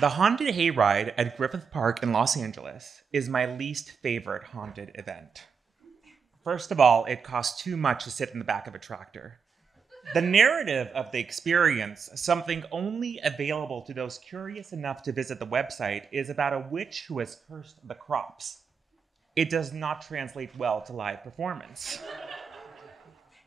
The haunted hayride at Griffith Park in Los Angeles is my least favorite haunted event. First of all, it costs too much to sit in the back of a tractor. The narrative of the experience, something only available to those curious enough to visit the website, is about a witch who has cursed the crops. It does not translate well to live performance.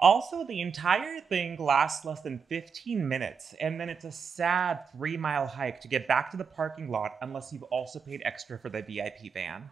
Also, the entire thing lasts less than 15 minutes, and then it's a sad three mile hike to get back to the parking lot unless you've also paid extra for the VIP van.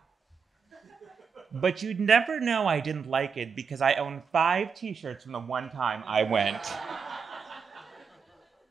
But you'd never know I didn't like it because I own five t shirts from the one time I went.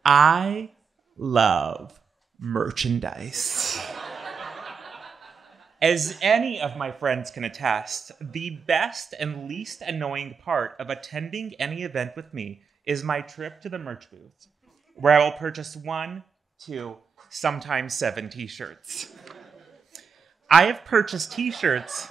I love merchandise. As any of my friends can attest, the best and least annoying part of attending any event with me is my trip to the merch booth, where I will purchase one, two, sometimes seven t shirts. I have purchased t shirts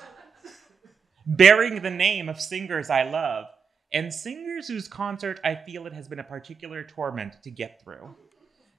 bearing the name of singers I love and singers whose concert I feel it has been a particular torment to get through.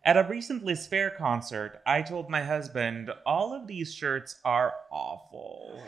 At a recent Liz Phair concert, I told my husband, all of these shirts are awful.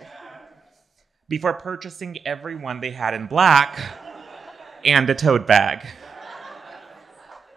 Before purchasing every one they had in black and a tote bag.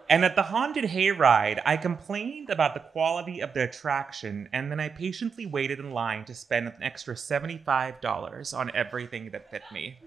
And at the haunted hayride, I complained about the quality of the attraction, and then I patiently waited in line to spend an extra $75 on everything that fit me.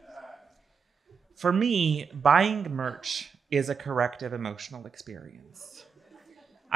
For me, buying merch is a corrective emotional experience.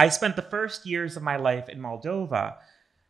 I spent the first years of my life in Moldova,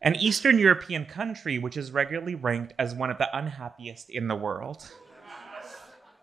an Eastern European country which is regularly ranked as one of the unhappiest in the world.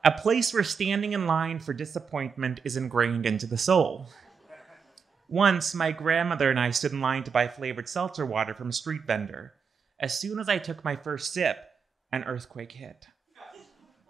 A place where standing in line for disappointment is ingrained into the soul. Once, my grandmother and I stood in line to buy flavored seltzer water from a street vendor. As soon as I took my first sip, an earthquake hit.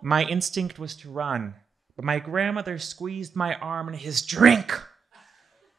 My instinct was to run, but my grandmother squeezed my arm and his drink.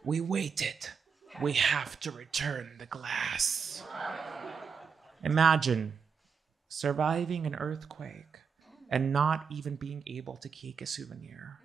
We waited. We have to return the glass. Imagine surviving an earthquake and not even being able to cake a souvenir.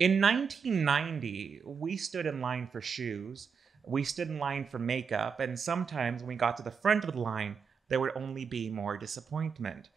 In 1990, we stood in line for shoes, we stood in line for makeup, and sometimes when we got to the front of the line, there would only be more disappointment.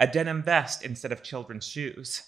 A denim vest instead of children's shoes.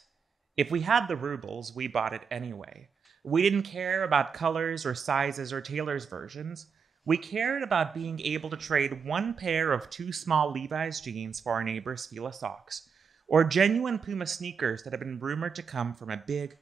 If we had the rubles, we bought it anyway. We didn't care about colors or sizes or tailor's versions. We cared about being able to trade one pair of two small Levi's jeans for our neighbor's Fila socks, or genuine Puma sneakers that had been rumored to come from a big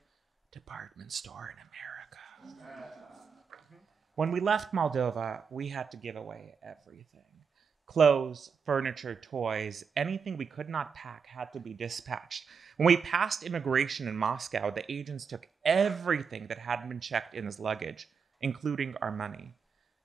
department store in America. When we left Moldova, we had to give away everything clothes, furniture, toys, anything we could not pack had to be dispatched. When we passed immigration in Moscow, the agents took everything that hadn't been checked in his luggage, including our money.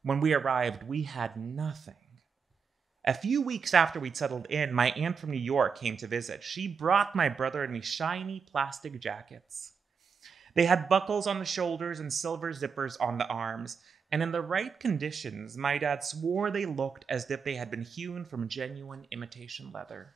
When we arrived, we had nothing. A few weeks after we'd settled in, my aunt from New York came to visit. She brought my brother and me shiny plastic jackets. They had buckles on the shoulders and silver zippers on the arms, and in the right conditions, my dad swore they looked as if they had been hewn from genuine imitation leather.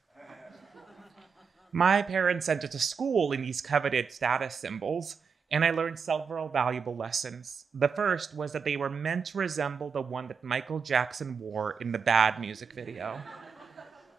My parents sent us to school in these coveted status symbols, and I learned several valuable lessons. The first was that they were meant to resemble the one that Michael Jackson wore in the bad music video.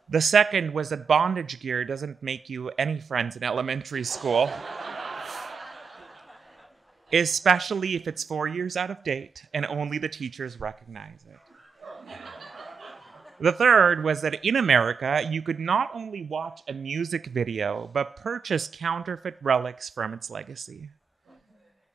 The second was that bondage gear doesn't make you any friends in elementary school especially if it's four years out of date and only the teachers recognize it. The third was that in America, you could not only watch a music video, but purchase counterfeit relics from its legacy.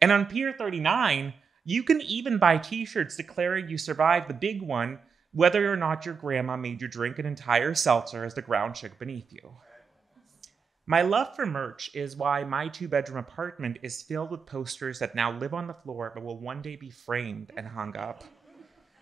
And on Pier 39, you can even buy t shirts declaring you survived the big one, whether or not your grandma made you drink an entire seltzer as the ground shook beneath you. My love for merch is why my two bedroom apartment is filled with posters that now live on the floor but will one day be framed and hung up.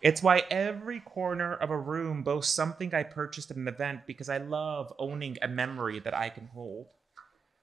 It's why every corner of a room boasts something I purchased at an event because I love owning a memory that I can hold.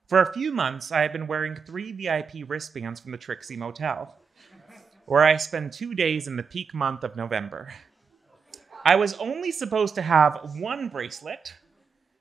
For a few months, I have been wearing three VIP wristbands from the Trixie Motel, where I spend two days in the peak month of November. I was only supposed to have one bracelet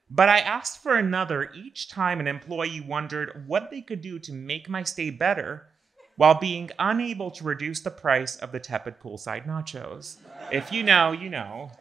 but I asked for another each time an employee wondered what they could do to make my stay better, while being unable to reduce the price of the tepid poolside nachos. If you know, you know.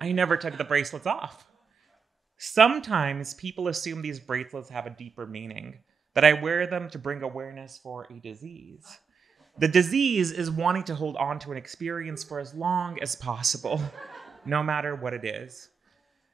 I never took the bracelets off. Sometimes people assume these bracelets have a deeper meaning, that I wear them to bring awareness for a disease. The disease is wanting to hold on to an experience for as long as possible, no matter what it is.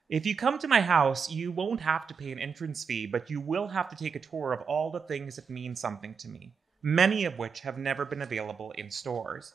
If you come to my house, you won't have to pay an entrance fee, but you will have to take a tour of all the things that mean something to me, many of which have never been available in stores.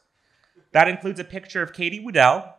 That includes a picture of Katie Woodell,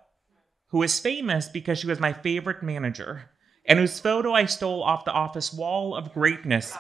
who is famous because she was my favorite manager, and whose photo I stole off the office wall of greatness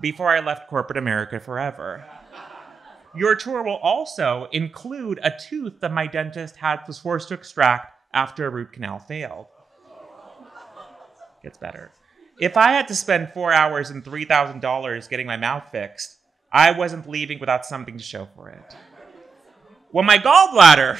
before I left corporate America forever. Your tour will also include a tooth that my dentist had was forced to extract after a root canal failed gets better. If I had to spend four hours and $3,000 getting my mouth fixed, I wasn't leaving without something to show for it. When my gallbladder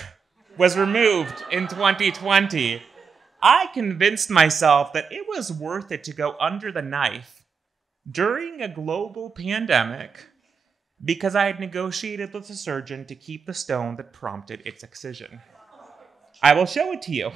was removed in 2020, I convinced myself that it was worth it to go under the knife during a global pandemic because I had negotiated with the surgeon to keep the stone that prompted its excision. I will show it to you.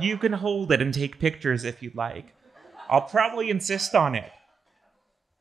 You can hold it and take pictures if you'd like. I'll probably insist on it.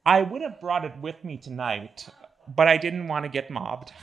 I would have brought it with me tonight, but I didn't want to get mobbed.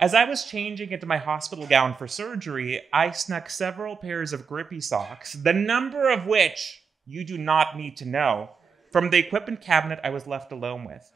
As I was changing into my hospital gown for surgery, I snuck several pairs of grippy socks, the number of which you do not need to know, from the equipment cabinet I was left alone with.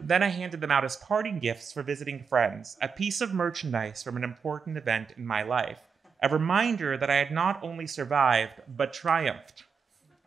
Then I handed them out as parting gifts for visiting friends, a piece of merchandise from an important event in my life a reminder that I had not only survived, but triumphed.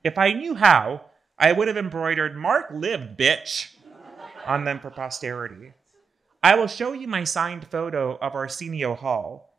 If I knew how, I would have embroidered Mark lived, bitch, on them for posterity. I will show you my signed photo of Arsenio Hall.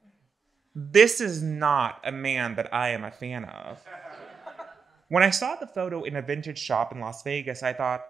This is not a man that I am a fan of. When I saw the photo in a vintage shop in Las Vegas, I thought,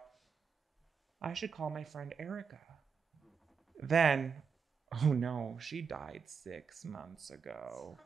I should call my friend Erica. Then, oh no, she died six months ago.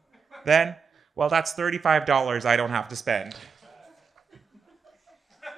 Then, well, that's $35 I don't have to spend.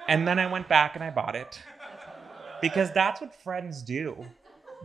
And then I went back and I bought it. Because that's what friends do.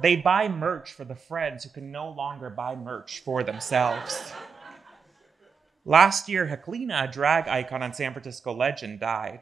They buy merch for the friends who can no longer buy merch for themselves. Last year, Heklina, a drag icon and San Francisco legend, died.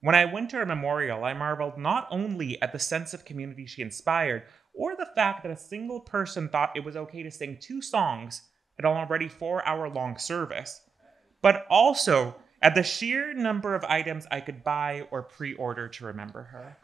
When I went to her memorial, I marveled not only at the sense of community she inspired, or the fact that a single person thought it was okay to sing two songs at an already four hour long service, but also at the sheer number of items I could buy or pre order to remember her.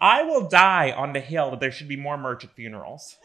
I will die on the hill that there should be more merch at funerals.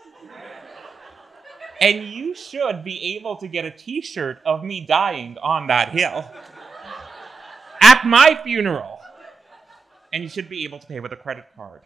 And you should be able to get a t shirt of me dying on that hill at my funeral. And you should be able to pay with a credit card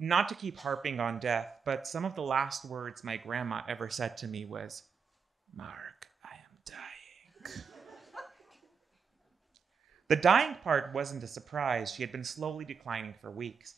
not to keep harping on death, but some of the last words my grandma ever said to me was, Mark, I am dying. the dying part wasn't a surprise. She had been slowly declining for weeks.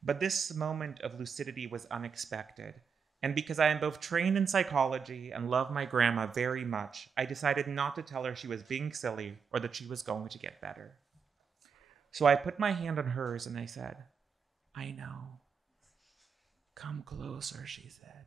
But this moment of lucidity was unexpected. And because I am both trained in psychology and love my grandma very much, I decided not to tell her she was being silly or that she was going to get better. So I put my hand on hers and I said, I know. Come closer, she said.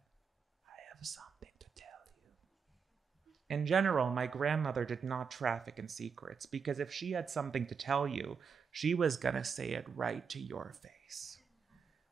I have something to tell you. In general, my grandmother did not traffic in secrets because if she had something to tell you, she was gonna say it right to your face.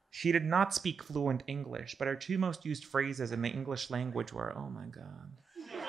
She did not speak fluent English, but her two most used phrases in the English language were, oh my God.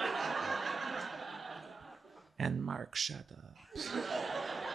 and Mark, shut up.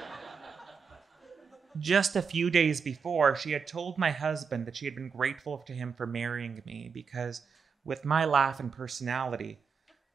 Just a few days before, she had told my husband that she had been grateful to him for marrying me because, with my laugh and personality,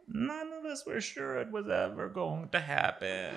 none of us were sure it was ever going to happen.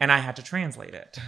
And I had to translate it.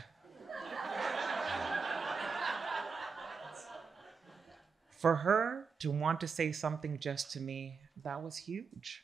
For her to want to say something just to me, that was huge.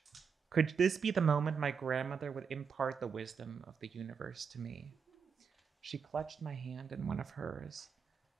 Could this be the moment my grandmother would impart the wisdom of the universe to me? She clutched my hand in one of hers.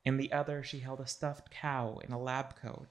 In the other, she held a stuffed cow in a lab coat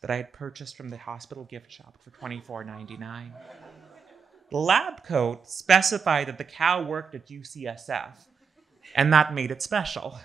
that I had purchased from the hospital gift shop for $24.99. The lab coat specified that the cow worked at UCSF, and that made it special.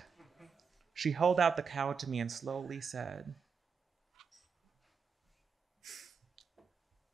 She held out the cow to me and slowly said,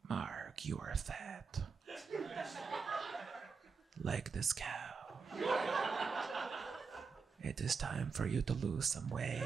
Mark, you are fat. like this cow. It is time for you to lose some weight.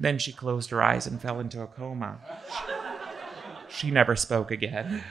Then she closed her eyes and fell into a coma. She never spoke again.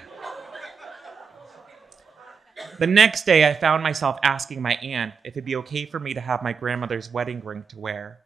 The next day, I found myself asking my aunt if it'd be okay for me to have my grandmother's wedding ring to wear.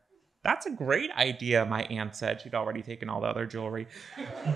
That's a great idea, my aunt said. She'd already taken all the other jewelry.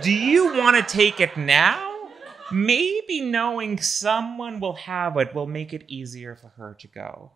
Do you want to take it now? Maybe knowing someone will have it will make it easier for her to go.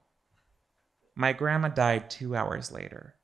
My grandma died two hours later.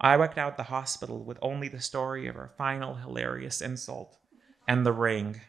I walked out the hospital with only the story of her final hilarious insult and the ring,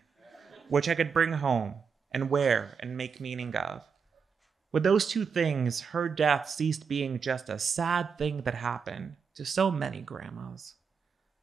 which I could bring home and wear and make meaning of. With those two things, her death ceased being just a sad thing that happened to so many grandmas.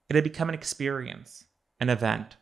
It had become an experience, an event,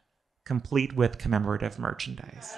complete with commemorative merchandise.